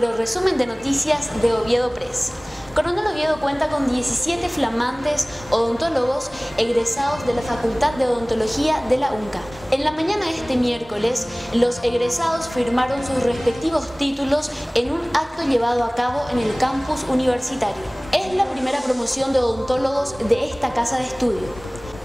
resumen de noticias de Oviedo Press. Coronel Oviedo cuenta con 17 flamantes odontólogos egresados de la Facultad de Odontología de la UNCA. En la mañana de este miércoles, los egresados firmaron sus respectivos títulos en un acto llevado a cabo en el campus universitario. Es la primera promoción de odontólogos de esta casa de estudio.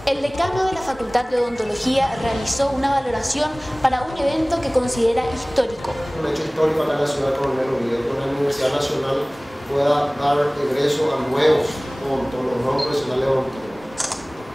El decano de la Facultad de Odontología realizó una valoración para un evento que considera histórico. Un hecho histórico en la de Coronel Oviedo, que la Universidad Nacional pueda dar egreso a nuevos odontólogos, nuevos profesionales odontólogos.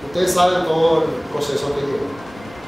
Ustedes saben todo el proceso que llevó,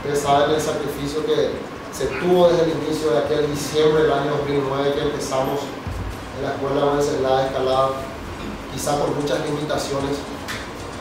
ustedes saben el sacrificio que se tuvo desde el inicio de aquel diciembre del año 2009 que empezamos en la Escuela Wenceslao de Escalada, quizá con muchas limitaciones.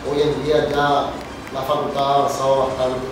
Hoy en día ya la facultad ha avanzado bastante,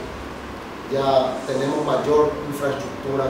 ya tenemos mayor infraestructura,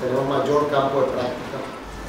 tenemos mayor campo de práctica.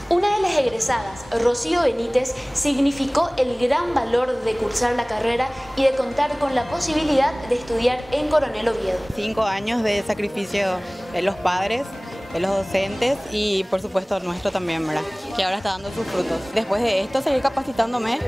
Una de las egresadas, Rocío Benítez, significó el gran valor de cursar la carrera y de contar con la posibilidad de estudiar en Coronel Oviedo. Cinco años de sacrificio de los padres, de los docentes y por supuesto nuestro también, ¿verdad? Que ahora está dando sus frutos. Después de esto seguir capacitándome,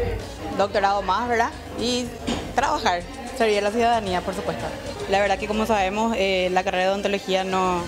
doctorado más, ¿verdad? Y trabajar sería la ciudadanía, por supuesto. La verdad que como sabemos, eh, la carrera de odontología no,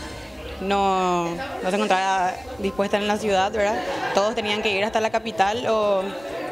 no, no, se encontraba dispuesta en la ciudad, ¿verdad? Todos tenían que ir hasta la capital o,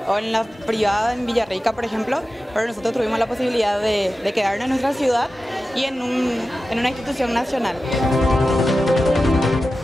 o en la privada en Villarrica, por ejemplo, pero nosotros tuvimos la posibilidad de, de quedarnos en nuestra ciudad y en, un, en una institución nacional.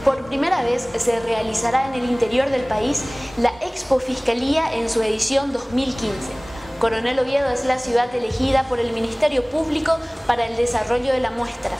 Por primera vez se realizará en el interior del país la Expo Fiscalía en su edición 2015. Coronel Oviedo es la ciudad elegida por el Ministerio Público para el desarrollo de la muestra.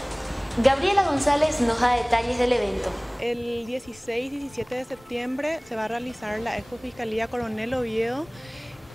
Gabriela González nos da detalles del evento. El 16 y 17 de septiembre se va a realizar la Expo Fiscalía Coronel Oviedo,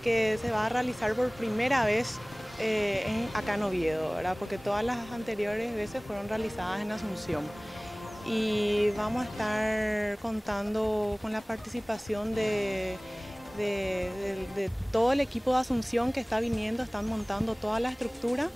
que se va a realizar por primera vez eh, en, acá en Oviedo, ¿verdad? porque todas las anteriores veces fueron realizadas en Asunción. Y vamos a estar contando con la participación de de, todo el equipo de Asunción que está viniendo, están montando toda la estructura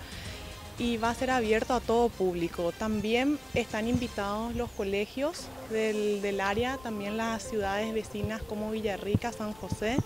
y va a ser abierto a todo público. También están invitados los colegios del, del área, también las ciudades vecinas como Villarrica, San José.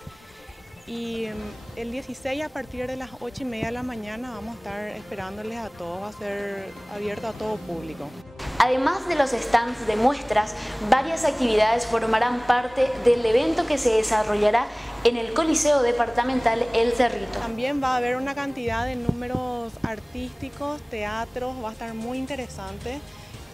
Y mm, el 16 a partir de las 8 y media de la mañana vamos a estar esperándoles a todos, va a ser abierto a todo público. Además de los stands de muestras, varias actividades formarán parte del evento que se desarrollará en el Coliseo Departamental El Cerrito. También va a haber una cantidad de números artísticos, teatros, va a estar muy interesante.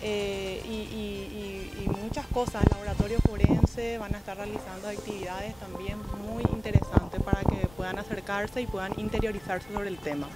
Eh, y, muchas cosas, laboratorio forense, van a estar realizando actividades también muy interesantes para que puedan acercarse y puedan interiorizarse sobre el tema.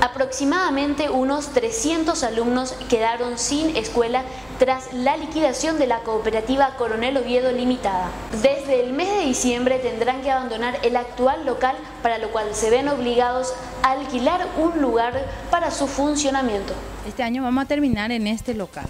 Aproximadamente unos 300 alumnos quedaron sin escuela tras la liquidación de la cooperativa Coronel Oviedo Limitada. Desde el mes de diciembre tendrán que abandonar el actual local para lo cual se ven obligados a alquilar un lugar para su funcionamiento. Este año vamos a terminar en este local,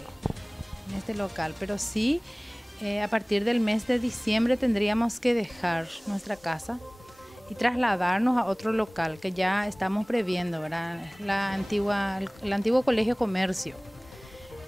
en este local, pero sí eh, a partir del mes de diciembre tendríamos que dejar nuestra casa y trasladarnos a otro local que ya estamos previendo, ¿verdad? La antigua, el, antiguo colegio comercio.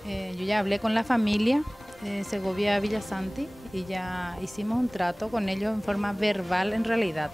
Eh, yo ya hablé con la familia de Segovia Villasanti y ya hicimos un trato con ellos en forma verbal en realidad.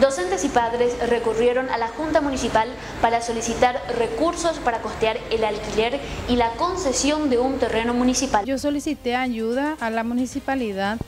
Docentes y padres recurrieron a la Junta Municipal para solicitar recursos para costear el alquiler y la concesión de un terreno municipal. Yo solicité ayuda a la municipalidad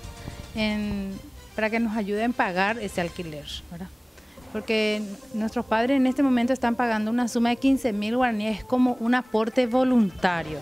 en para que nos ayuden a pagar ese alquiler, ¿verdad? Porque nuestros padres en este momento están pagando una suma de 15 mil guaraníes como un aporte voluntario.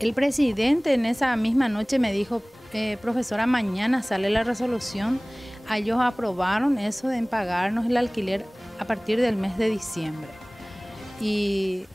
El presidente en esa misma noche me dijo, eh, profesora, mañana sale la resolución. Ellos aprobaron eso de pagarnos el alquiler a partir del mes de diciembre. Y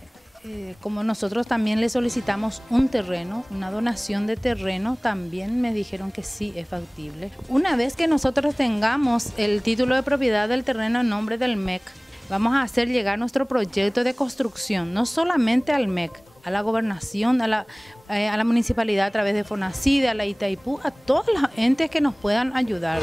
eh, como nosotros también le solicitamos un terreno, una donación de terreno, también me dijeron que sí es factible. Una vez que nosotros tengamos el título de propiedad del terreno en nombre del MEC, vamos a hacer llegar nuestro proyecto de construcción, no solamente al MEC, a la gobernación, a la, eh, a la municipalidad a través de FONACIDE, a la Itaipú, a todos los entes que nos puedan ayudar.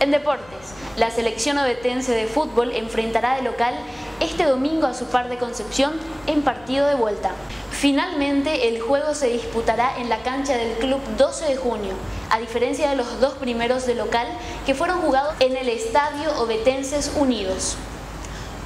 En deportes, la selección obetense de fútbol enfrentará de local este domingo a su par de Concepción en partido de vuelta. Finalmente, el juego se disputará en la cancha del Club 12 de junio, a diferencia de los dos primeros de local que fueron jugados en el Estadio Obetenses Unidos.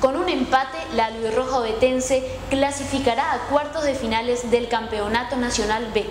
Con un empate, la Roja Obetense clasificará a cuartos de finales del Campeonato Nacional B.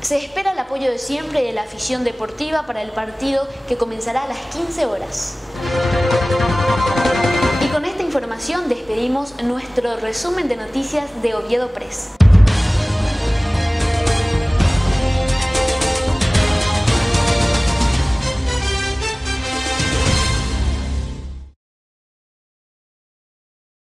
Se espera el apoyo de siempre de la afición deportiva para el partido que comenzará a las 15 horas. Y con esta información despedimos nuestro resumen de noticias de Oviedo Press.